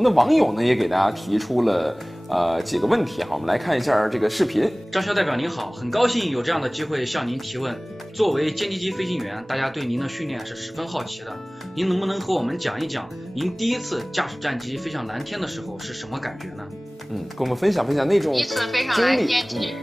们的网友呢也给大家提出了呃几个问题哈，我们来看一下这个视频。张潇代表您好，很高兴有这样的机会向您提问。作为歼击机飞行员，大家对您的训练是十分好奇的。您能不能和我们讲一讲，您第一次驾驶战机飞向蓝天的时候是什么感觉呢？嗯，跟我们分享分享那种第一次飞上蓝天，其实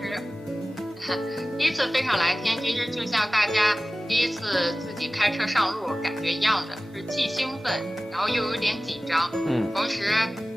第一次飞上蓝天，其实就像大家第一次自己开车上路感觉一样的，是既兴奋，然后又有点紧张。嗯，同时，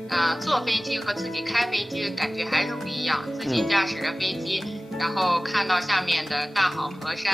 呃，坐飞机和自己开飞机的感觉还是不一样。自己驾驶着飞机，然后看到下面的大好河山，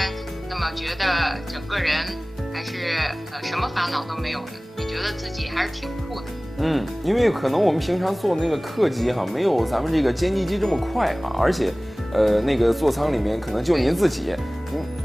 那么觉得整个人还是呃什么烦恼都没有的，也觉得自己还是挺酷的。嗯，因为可能我们平常坐那个客机哈，没有咱们这个歼击机这么快啊，而且，呃，那个座舱里面可能就您自己，嗯，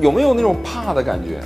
有没有那种怕的感觉？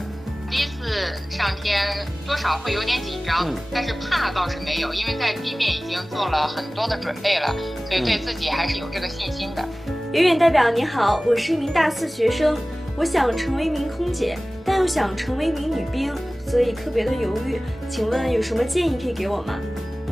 第一次上天多少会有点紧张，但是怕倒是没有，因为在地面已经做了很多的准备了，所以对自己还是有这个信心的。远远代表你好，我是一名大四学生，我想成为一名空姐，但又想成为一名女兵，所以特别的犹豫，请问有什么建议可以给我吗？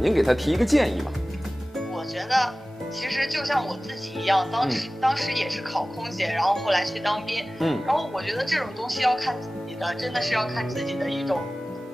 您给他提一个建议吧。我觉得其实就像我自己一样，当时当时也是考空姐，然后后来去当兵。嗯。然后我觉得这种东西要看自己的，真的是要看自己的一种，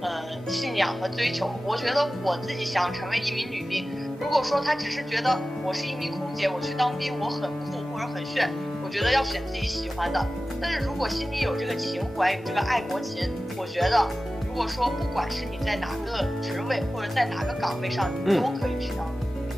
呃，信仰和追求。我觉得我自己想成为一名女兵，如果说他只是觉得我是一名空姐，我去当兵我很酷或者很炫，我觉得要选自己喜欢的。但是如果心里有这个情怀，有这个爱国情，我觉得。如果说不管是你在哪个职位或者在哪个岗位上，你都可以去当。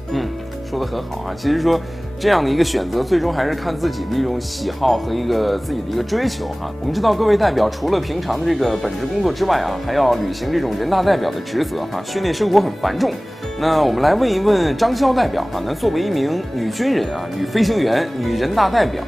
嗯，说的很好啊。其实说这样的一个选择，最终还是看自己的一种喜好和一个自己的一个追求哈。我们知道各位代表除了平常的这个本职工作之外啊，还要履行这种人大代表的职责哈，训练生活很繁重。那我们来问一问张潇代表哈，那作为一名女军人啊，女飞行员，女人大代表，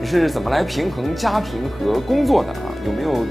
你是怎么来平衡家庭和工作的啊？有没有？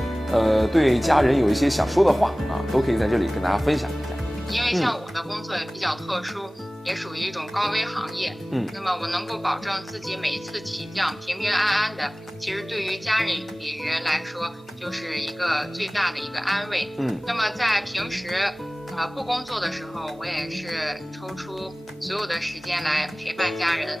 呃，对家人有一些想说的话啊，都可以在这里跟大家分享一下。因为像我的工作也比较特殊，也属于一种高危行业。嗯，那么我能够保证自己每一次起降平平安安的，其实对于家人里人来说，就是一个最大的一个安慰。嗯，那么在平时呃不工作的时候，我也是抽出所有的时间来陪伴家人，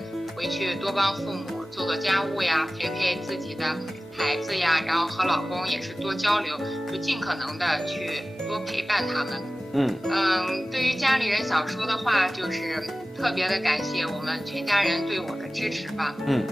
回去多帮父母做做家务呀，陪陪自己的。孩子呀，然后和老公也是多交流，就尽可能的去多陪伴他们。嗯嗯，对于家里人想说的话，就是特别的感谢我们全家人对我的支持吧。嗯，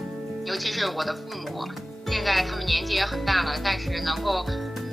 尤其是我的父母，现在他们年纪也很大了，但是能够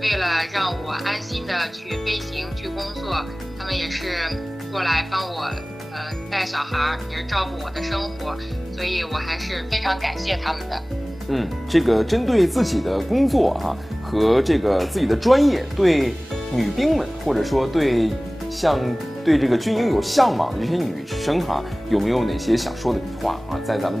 为了让我安心的去飞行去工作，他们也是过来帮我呃带小孩，也是照顾我的生活，所以我还是非常感谢他们的。嗯，这个针对自己的工作啊和这个自己的专业，对女兵们或者说对像对这个军营有向往的这些女生哈，有没有哪些想说的话啊？在咱们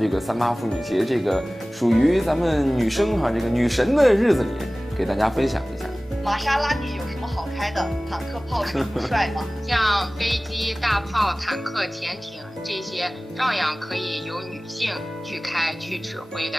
这个三八妇女节这个属于咱们女生哈这个女神的日子里，给大家分享一下。玛莎拉蒂有什么好开的？坦克、炮车不帅吗？像飞机、大炮、坦克、潜艇这些，照样可以由女性去开去指挥的。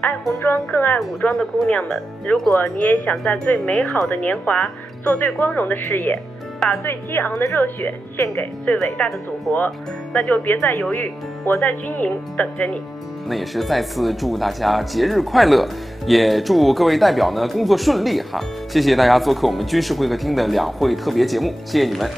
爱红装更爱武装的姑娘们，如果你也想在最美好的年华做最光荣的事业，把最激昂的热血献给最伟大的祖国，那就别再犹豫，我在军营等着你。那也是再次祝大家节日快乐，也祝各位代表呢工作顺利哈。谢谢大家做客我们军事会客厅的两会特别节目，谢谢你们，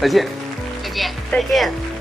再见，再见，再见。